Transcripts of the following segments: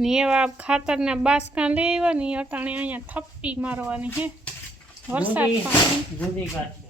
ને એવા ખાતરના બાસકા લઈ આવ્યા ને ઈ અટાણે અહીંયા થપ્પી મારવાની હે. વરસાદ ગુંદી- પાણી. ગુંદી કાઢશે.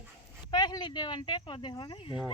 પહેલી દેવાને ટેકો દેવો ને હા.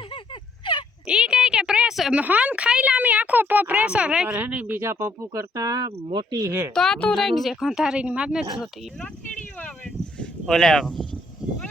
ઈ કઈ કે પ્રેસ હન ખાઈલામી આખો પ પ્રેશર આ રાખ મોટર હે ને બીજા પંપુ કરતા મોટી હે. તો આ તું રાખજે ખંધારીની માર નથી જોતી. લથડીયું આવે ઓલા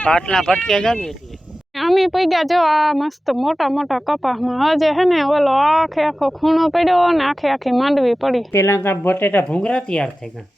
પાટલા ભટકે જાય ને એટલે. અમે પૈગા જો આ મસ્ત મોટા મોટા કપાસમાં હજે હે ને ઓલો આખે આખો ખૂણો પડ્યો ને આખે આખી માંડવી પડી. પેલા તો બટેટા ભૂંગરા તૈયાર થઈ ગયા.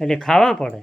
એટલે ખાવા પડે.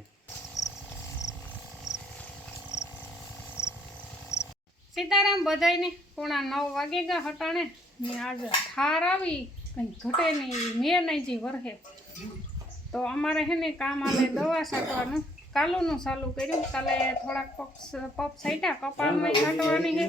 સીતારામ બધાયને પોણા નવ વાગે ગયા હટાણે. ને આજે ઠાર આવી કંઈ ઘટે નહીં મેં નહીં જી વરહે. તો અમારે હે ને કામ આવે દવા છાંટવાનું. કાલુનું સાલું કર્યું. કાલે થોડાક પપ પપ છાંટ્યા કપાળમાં છાંટવાની છે.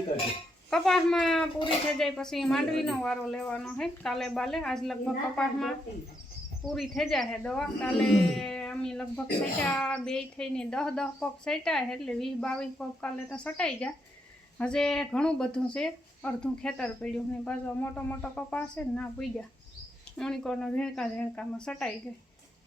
કપાસમાં પૂરી થઈ જાય પછી માંડવીનો વારો લેવાનો છે કાલે બાલે. આજ લગભગ કપાસમાં પૂરી થઈ જાય દવા. કાલે અમે લગભગ છાંટ્યા બે થઈને દહ દહ પગ છાંટ્યા એટલે વીસ બાવીસ પગ કાલે તો સટાઈ જાય હજે ઘણું બધું છે. અડધું ખેતર પડ્યું. ને પાછો મોટો મોટો કપાસ છે ને ના પૂગ્યા મણિકોરનો ઝીણકા ઝીણકામાં સટાઈ ગઈ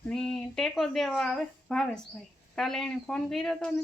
ને ટેકો દેવા આવે ભાવેશભાઈ. કાલે એણે ફોન કર્યો હતો ને,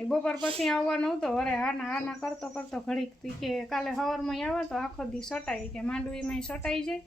એ બપોર પછી આવવાનો હતો અરે હાના હાના કરતો કરતો ઘડીક કે કાલે સવારમાં આવે તો આખો દી સટાઈ કે માંડવીમાં સટાઈ જાય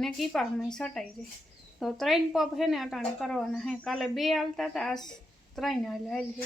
ને કીપામાં સટાઈ જાય. તો ત્રણ પપ છે ને અટાણે કરવાના હે, કાલે બે હાલતા હતા આ ત્રણ હાલે હાલ છે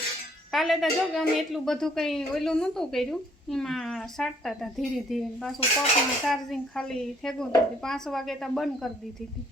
કાલે તો જો કે અમે એટલું બધું કંઈ ઓલું નહોતું કર્યું, એમાં સાટતા હતા ધીરે ધીરે પાછું પપમાં ચાર્જિંગ ખાલી થેગું હતી પાંચ વાગે તો બંધ કરી દીધી હતી.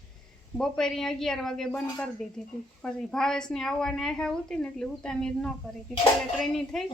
બપોરે અગિયાર વાગે બંધ કરી દીધી હતી. પછી ભાવેશને આવવાને આહા હતી ને એટલે ઉતામીર ન કરી. કે કાલે ટ્રેનિંગ થઈ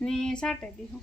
ને સાટે દીધું.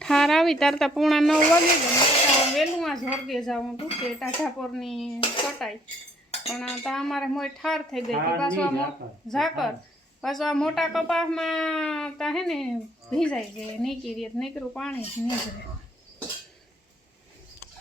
ઠાર આવી તારતા પૂણા નવ વાગે ગયા વહેલું આ જોરગે જવું હતું કે ટાઢાપોરની કટાઈ પણ તો અમારે મોય ઠાર થઈ ગઈ હતી. પાછું આ ઝાકર પાછું આ મોટા કપાસમાં તા હે ને ભીજાઈ જાય નીકળી નીકળું પાણી જ નીકળે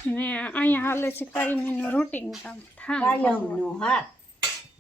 ને અહીંયા હાલે છે કાયમીનું રૂટિન કામ. ઠામ કાયમનું હા.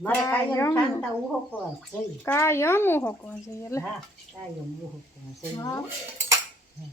મારે કાયમ કાયમ. ઠાંડા ઊભો કરવા જોઈએ. કાયમ હોકવા જોઈએ એટલે હા કાયમ ઊભો કરવા જોઈએ.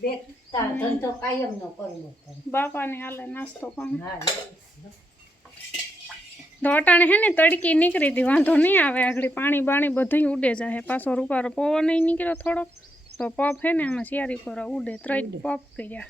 બે તાર ધંધો કાયમ નો કરવો પડે. બાપાને હાલે નાસ્તો પણ. હા એ દોટાણે હે ને તડકી નીકળી હતી વાંધો નહીં આવે આગળ. પાણી બાણી બધું ઉડે જાય પાછો રૂપારો પવન ય નીકળ્યો થોડોક. તો પપ હે ને એમાં શિયારી કોરા ઉડે ત્રણ પોપ કર્યા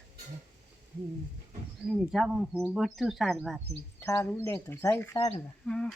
જવું હું બધું સારવાથી. ઠાર ઉડે તો જાય સારવા. હા.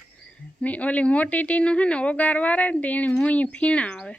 ને ઓલી મોટી ટીનું હે ને ઓગાર વારે ને એને મોઈ ફીણા આવે.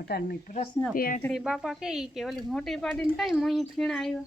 તો મેં પ્રશ્ન તે આગળ બાપા કે ઈ કે ઓલી મોટી પાડીને કઈ મોઈ ફીણા આવ્યો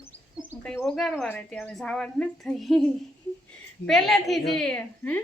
કઈ ઓગાર વારે તે હવે જવાનું નથી થઈ. પહેલેથી જ એ, હે?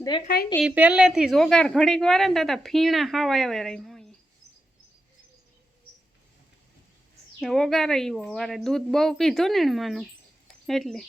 દેખાય કે એ પહેલેથી જ ઓગાર ઘડીક વારે ને તા ફીણા હાવ આવે રહી મોઈ એ ઓગાર એવો વારે દૂધ બહુ પીધું ને માનું એટલે.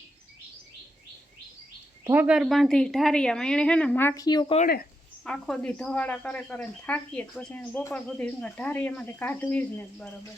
ભગર બાંધી ઢારિયામાં. એણે હે ને માખીઓ કડે આખો દી ધવાડા કરે કરે થાકીએ પછી એને બપોર સુધી ઢારિયામાંથી કાઢવી જ નથી બરોબર.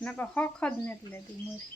નકર હખ જ નથી લેતી મોરી.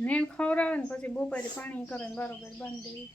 નેણ ખવડાવે ને પછી બપોરે પાણી કરે ને બરોબર બાંધી દેવી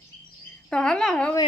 તો હાલો હવે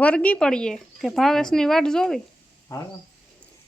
વર્ગી પડીએ કે ભાવેશની વાટ જોવી? હાલો.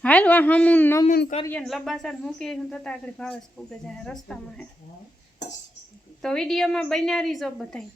હાલ વા હમુન નમૂન કરીએ ને લબાસા મૂકીએ હું તો આગળ ભાવેશ પૂગે જાય રસ્તામાં હે. તો વિડીયોમાં બન્યા જો બધાય.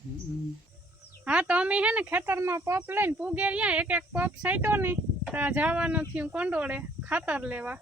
હા, તો અમે હે ને ખેતરમાં પપ લઈને પૂગે રહ્યા, એક એક પપ સાઈટો ને ત્યાં જવાનું થયું કોંડોળે, ખાતર લેવા.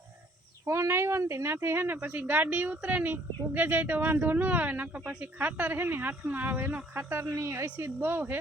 ફોન આવ્યો ને ત્યાંથી હે ને પછી ગાડી ઉતરે ને, પૂગે જાય તો વાંધો ન આવે, નકર પછી ખાતર હે ને હાથમાં આવે, એનો ખાતરની અસીદ બહુ હે.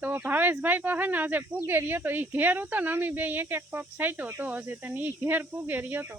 તો ભાવેશભાઈ કહે ને આજે પૂગે રહ્યો તો એ ઘેર હતો ને અમે બે એક એક પગ સાઈટો તો હજે તને એ ઘેર પૂગે રહ્યો હતો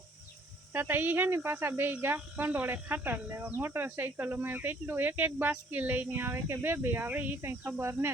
તથા એ હે ને પાછા બે ગા કંડોળે ખાતર લેવા. મોટરસાઇકલોમાં કેટલું એક એક બાસ્કી લઈને આવે કે બે બે આવે એ કંઈ ખબર ને.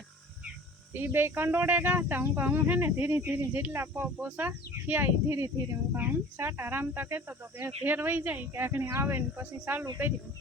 એ બે કંડોળે ગા હતા. હું કહું, હું ને ધીરે ધીરે જેટલા પગ ઓછા થયા ધીરે ધીરે હું કહું સાટા રામતા કહેતો હતો કે ઘેર વહી જાય કે આગળ આવે ને પછી ચાલુ કર્યું.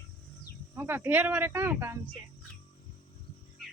હું કહું, ઘેર વારે કાં કામ છે?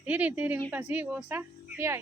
ધીરે ધીરે હું જીવ ઓછા થયા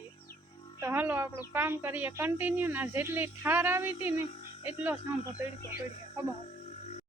તો હાલો આપણું કામ કરીએ કન્ટિન્યુ ને જેટલી ઠાર આવી હતી ને એટલો સાંભળો તડકો પડ્યો ખબર?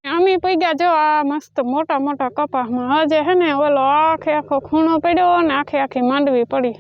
અમે પૈગા જો આ મસ્ત મોટા મોટા કપાસમાં હજે હે ને ઓલો આખે આખો ખૂણો પડ્યો ને આખે આખી માંડવી પડી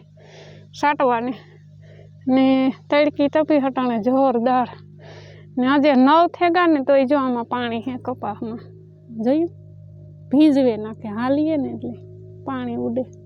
સાટવાની. ને તડકી તપી હટાણે જોરદાર. ને આજે નવ થેગા ને તોય જો આમાં પાણી હે કપાસમાં. જોયું? ભીજવે નાખે, હાલીએ ને એટલે પાણી ઉડે.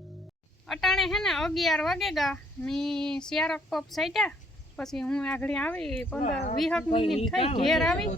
અટાણે હે ને અગિયાર વાગે ગા. મેં શિયારક પપ સાઈટા પછી હું આગળ આવી પંદર વીસક મિનિટ થઈ ઘેર આવી.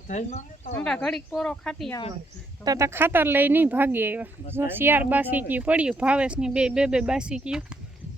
હમણાં ઘડીક પોરો ખાતી આવે. તો તા ખાતર લઈ નહીં ભાગી આવ્યા. જો શિયાર બાસી ગયું પડ્યું. ભાવેશની બે બે બે બાસી ગયું.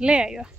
લઈ આવ્યા.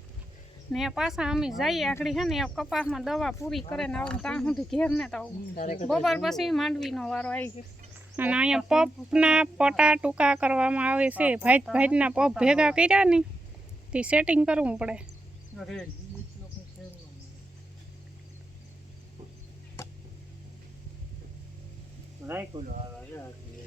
ને એ પાછા અમે જઈએ આગળ છે ને એ કપાસમાં દવા પૂરી કરે ને આવું ત્યાં સુધી ઘેર ને તો આવું. બપોર પછી માંડવીનો વારો આવી ગયો. અને અહીંયા પપના પટા ટૂંકા કરવામાં આવે છે. ભાઈ ભાઈના પપ ભેગા કર્યા ને તે સેટિંગ કરવું પડે.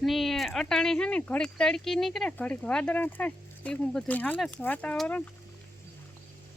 ને અટાણે છે ને ઘડીક તડકી નીકળે ઘડીક વાદળા થાય. એવું બધું હાલે વાતાવરણ.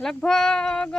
લગભગ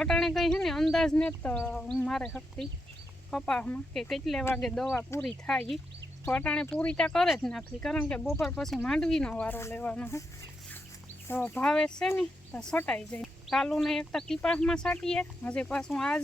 અટાણે કંઈ હે ને અંદાજ ને તો હું મારે હતી કપાસમાં કે કેટલે વાગે દવા પૂરી થાય. તો અટાણે પૂરી ત્યાં કરે જ નાખવી કારણ કે બપોર પછી માંડવીનો વારો લેવાનો છે તો ભાવે છે ને, તો સટાઈ જાય. કાલુને એક તો કીપાસમાં સાટીએ હજી પાછું આજ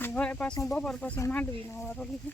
ને હવે પાછું બપોર પછી માંડવીનો વારો લીધો.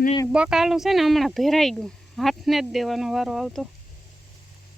ને બકાલું છે ને હમણાં ભેરાઈ ગયું. હાથને જ દેવાનો વારો આવતો.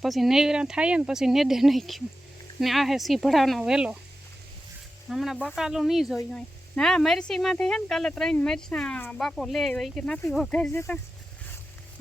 પછી નેવરા થાય ને પછી નેદે નાખ્યું. ને આ હે સીભડાનો વેલો. હમણાં બકાલું નહીં જોયું હોય. ના, મરસીમાંથી હે ને કાલે ત્રણ મરસા બાપો લે હોય કે નથી વઘારી જતા.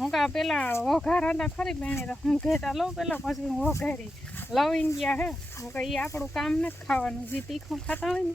હું કા પેલા વઘાર હતા ખરી બેણી તો હું ઘેતા લઉં, પેલા પછી હું ઓઘારી લવિંગ ગયા હે. હું કહી આપણું કામ નથી ખાવાનું, જે તીખું ખાતા હોય ને,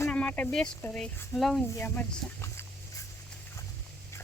એના માટે બેસ્ટ રહે, લવિંગ ગયા મરસા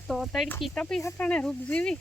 તો તડકી તપી હટાણે રૂપ જીવી.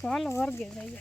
તો હાલો વર્ગે જઈએ.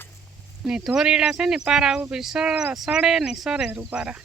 ને ધોરેડા છે ને પારા ઉપર સડે ને સરે રૂપારા.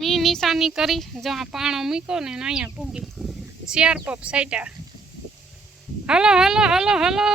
મી નિશાની કરી જ્યાં પાણો મૂક્યો ને ને અહીંયા પૂગી. શિયાર પપ સાઈટા. Hello hello hello hello.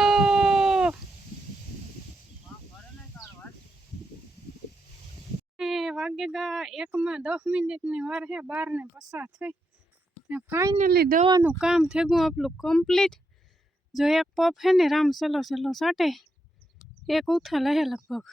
એ વાગે ગા એકમાં દસ મિનિટની વાર છે બાર ને થઈ. ને ફાઇનલી દવાનું કામ થઈ ગયું, આપણું કમ્પ્લીટ જો એક પફ છે ને, રામ સલો સલો સાટે. એક ઉથલ હે લગભગ.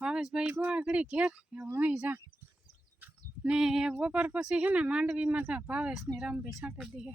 ભાવેશભાઈ ગો આગળ હું જા. ને બપોર પછી ને, માંડવીમાં તા ભાવેશની રામભાઈ સાટે દીએ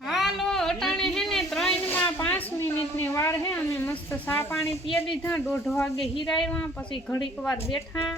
હાલો, અટાણે હે ને ત્રણમાં પાંચ મિનિટની વાર હે અમે મસ્ત સા પાણી પીએ દીધા. દોઢ વાગે હિરાવ્યા પછી ઘડીક વાર બેઠા.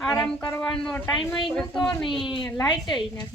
આરામ કરવાનો ટાઈમ નહોતો ને લાઇટે ને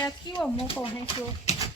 આ કયો મોકો હેંચ્યો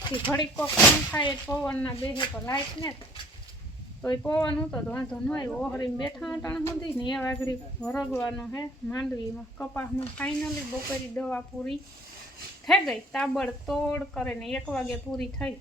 કે ઘડીક કોક કામ થાય પવનના બેહે તો લાઇટ ને તો એ પવન હતો તો વાંધો ન આવ્યો ઓહરીને બેઠા અટાણ સુધી ને એ વાગડી વરગવાનો હે માંડવીમાં કપાસમાં ફાઇનલી બપોરી દવા પૂરી થઈ ગઈ. તાબડ તોડ કરે ને એક વાગે પૂરી થઈ.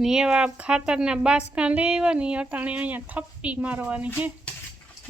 ને એવા ખાતરના બાસકા લેવા ને અટાણે અહીંયા થપ્પી મારવાની હે.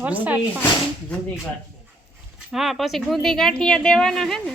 વરસાદ પાણી. હા પછી ગુંદી ગાંઠિયા દેવાના હે ને.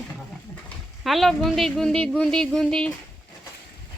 હાલો ગુંદી ગુંદી ગુંદી ગુંદી.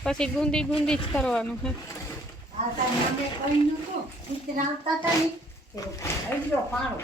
પછી ગુંદી ગુંદી જ કરવાનું હે. આ તારી અમે કહી નતું આવતા હતા ને તે પાણો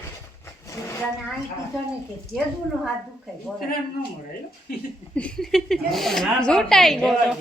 કૂતરાને આઈ કીધો ને કે જેદુનો હાથ દુખાય બોલો. ઝૂંટાઈ ગયો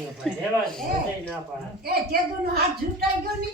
એ જેદુનો હાથ ઝૂંટાઈ ગયો ને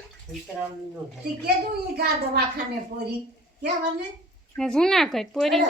તે કેદું ઈ ગા દવાખાને પોરી. કેવાને? ને પોરી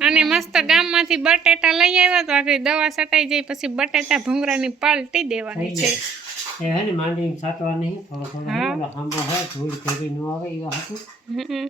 અને મસ્ત ગામમાંથી બટેટા લઈ આવ્યા તો આગળ દવા સટાઈ જાય પછી બટેટા ભૂંગળાની પાલટી દેવાની છે. એ હે ને સાટવા નહીં થોડો થોડો હા. ઓલો હાંભો હોય ધૂળ ઘેરી ન આવે એવા હતું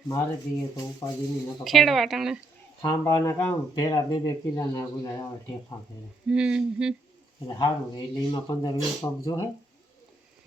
મારે દઈએ તો ઉપાધિ નહીં ખેડવા ટાણે. ખાંબાના કામ ભેરા બે બે કિલાના ગુલા આવે ઠેફા ફેરા હમ હમ. એટલે સારું રહે એટલે એમાં પંદર વીસ પગ જોહે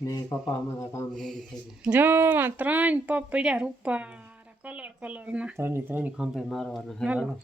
ને પપ્પા અમારા કામ રેડી થઈ ગયા. જો ત્રણ પપ પડ્યા રૂપા કલર કલરના. ત્રણ ત્રણ ખંભે મારવાના.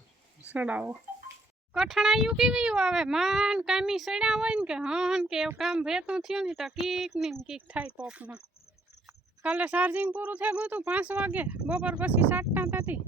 સડાવો. કઠણાયું કેવી આવે માન કામી સડ્યા હોય ને કે હન કે એવું કામ ભેતું થયું ને તો કીક ને કીક થાય પોપમાં કાલે ચાર્જિંગ પૂરું થઈ ગયું હતું પાંચ વાગે. બપોર પછી સાટતા થતી.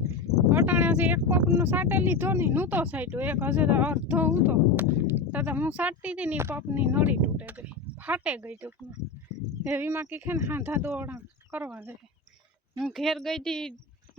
અટાણે હજી એક પપનો સાટે લીધો નહીં નહોતો સાટ્યો એક હજુ તો અડધો હું તો તો હું સાટતી હતી ને પોપની નળી તૂટે ગઈ. ફાટે ગઈ ટૂંકમાં. એવીમાં કીક હે ને હાંધા દોડા કરવા દે. હું ઘેર ગઈ હતી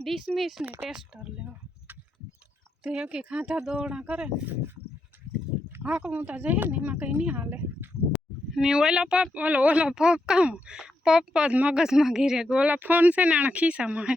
ડિસમિસ ને ટેસ્ટર લેવા. તો એક ખાધા દોડા કરે. હાકવું તો જઈએ ને, એમાં કંઈ નહીં હાલે. ને ઓલો પપ, ઓલો ઓલો પપ કામ? પપ જ મગજમાં ઘીરે ઓલો ફોન છે ને આના ખિસ્સામાં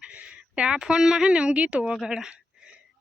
તે આ ફોનમાં હે ને હું ગીતું વગાડા.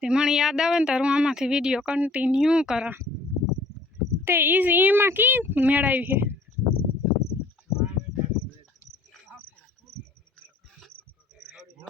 તે મને યાદ આવે ને તારું આમાંથી વીડિયો કન્ટિન્યુ કરા. તે એમાં કી મેળાવી છે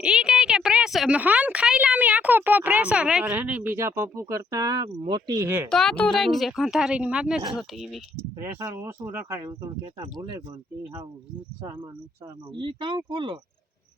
ઈ કહે કે પ્રેશર હન ખાઈલામી આખો પો પ્રેશર રાખ અરે હે ને બીજા પપ્પુ કરતા મોટી હે. તો આ તું રાખજે ખંધારીની માત નથી જોતી એવી. પ્રેશર ઓછું રખાય તો કહેતા ભૂલે પણ તી હાવ ઉત્સાહમાં ને ઉત્સાહમાં. ઈ કામ ખોલો.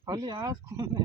ખાલી આ ખોલે.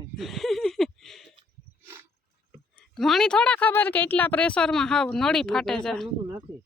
ઘણી થોડા ખબર કે એટલા પ્રેશરમાં હાવ નળી ફાટે છે. નથી.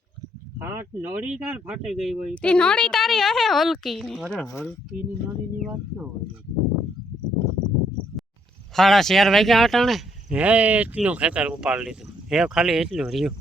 ફાટ નળી કાં ફાટે ગઈ હોય તે નળી તારી હે હલકી ની અરે હલકીની નળીની વાત ન હોય. સાડા ચાર વાગ્યા અટાણે? હે, એટલું ખેતર ઉપાડી લીધું. હે, ખાલી એટલું રહ્યું.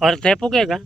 અર્ધે પૂગે ગા?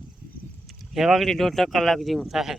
એ વાગડી દોઢ કલાક જેવું થાય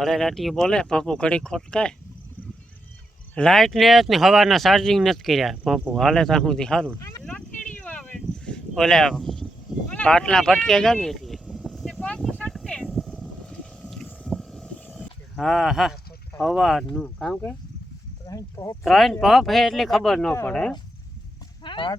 અરે રાટીયું બોલે, પંપુ ઘડી ખોટકાય. લાઇટ ને જ ને હવાના ચાર્જિંગ નથી કર્યા પંપુ. હાલે ત્યાં સુધી સારું લથેડિયું આવે ઓલે પાટલા ભટકે ગયા ને એટલે. તે પગ સટકે હા હા. અવાજનું કામ કે ત્રણ પોપ પંપ હે એટલે ખબર ન પડે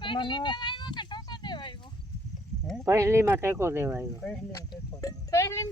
પહેલી ન- કે ટોકો દેવાયો. પહેલીમાં ટેકો દેવાયો. પહેલી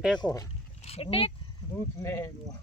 ટેકો દૂધ લે આવ્યો.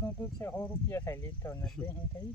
દૂધ છે સો રૂપિયા થાય લીટર ને ભેંસી તો ઈ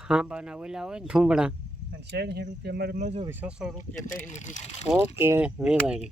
હા ને ઓલા હોય ને થૂંબડા અને શેરસી રૂપિયા મારી મજૂરી છસો રૂપિયા પહેલી દીધી ઓકે વેવાય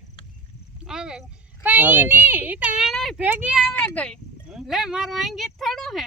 આવે આવે કઈ છે. નહીં ઈ તો આણો ભેગી આવે ગઈ. લે મારું આંગી થોડું હે.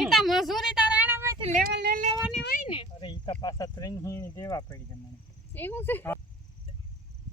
ઈ તો મજૂરી તારે આણા માંથી લેવા લે લેવાની હોય ને. અરે ઈ તો પાછા ત્રણ હીણી દેવા પડી છે મને. એવું છે?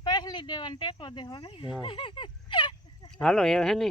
પહેલી દેવાને ટેકો દેવો ને હા. હાલો એ હે ને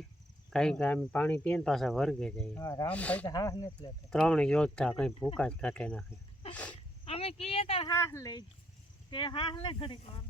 કઈ આમ પાણી પીએ ને પાછા વર્ગે જાય. હા રામભાઈ તો હાથ નથી લેતા. ત્રણ યોદ્ધા કઈ ભૂકા જ કાઢે નાખે અમે કીએ તાર હાહ લઈ તે હાહ લે ઘડીક વાર.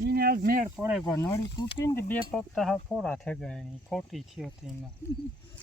એને આજ મેળ પડે ગયો નળી તૂટી ને બે પગ તો હા ફોરા થઈ ગયા એની. ખોટી થયો તો એમાં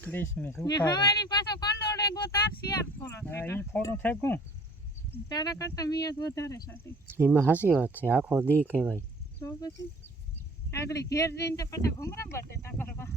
દેશ મેં ઉપાડે પાછો ગો તાર શિયાર ઈ ફોરો થઈ ગયું? તારા કરતા મિયત વધારે સાથી એમાં હાસી વાત છે. આખો દી કહેવાય. તો પછી? આગળ ઘેર જઈને તો પાછા ઘુમરા બટેટા કરવા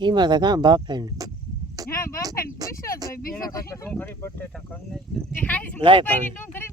એમાં તો કાં બાપે ને હા બાપા ને જ હોય બીજું ડુંગળી બટેટા કરી હાઈ ડુંગળી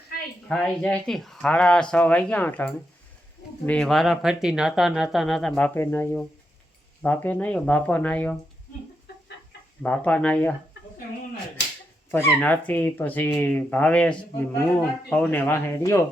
ખાઈ ગયા. જાય થી સાડા છ વાગ્યા અટાણે ને. વારા ફરતી નાતા નાતા નાતા બાપે નાયો. બાપે નાયો બાપો નાયો. બાપા નાયા પછી નાથી પછી ભાવેશ ને હું સૌને વાહે રહ્યો.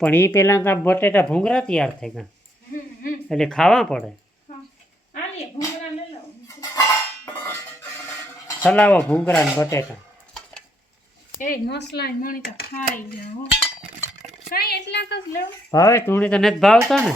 પણ એ પહેલાં તો બટેટા ભૂંગરા તૈયાર થઈ ગયા. એટલે ખાવા પડે. ચલાવો ભૂંગરા ને બટેટા. એ મસલા મણી તો ખાઈ ગયા હો. કાંઈ એટલા તો જ લેવું ભાવે તુણી તો નથી ભાવતા ને?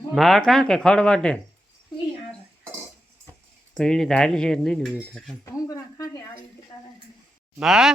માં કાં કે ખડવાટે. તો એની ધારી છે નહીં ને માં?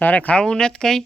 તારે ખાવું નથી કઈ?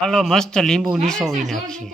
હાલો મસ્ત લીંબુ નીસોવી નાખીએ.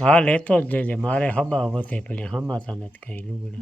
હા લેતો જ જજે. મારે હબા વધે પેલી હમાતા નથી કઈ લુગડા.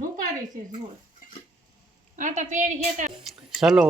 ચલો.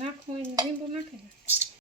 નાખવું લીંબુ નાખે.